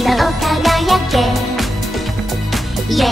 今を輝け。Yes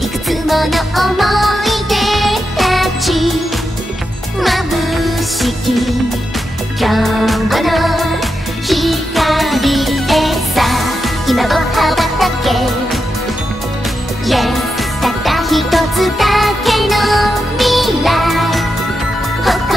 いくつもの思い出たち。眩しき今日の光へさ。今を羽ばたけ。Yes たった一つだけの未来。誇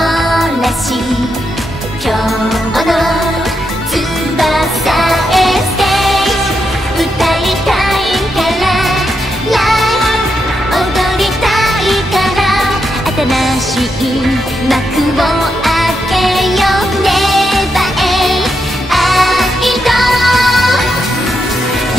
らしい。今日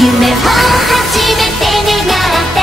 夢を初めて願って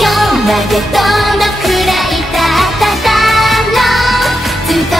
今日までどのくらい経っただろうずっと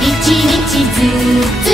一日ずつ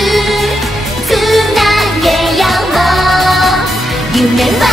つなげよう夢は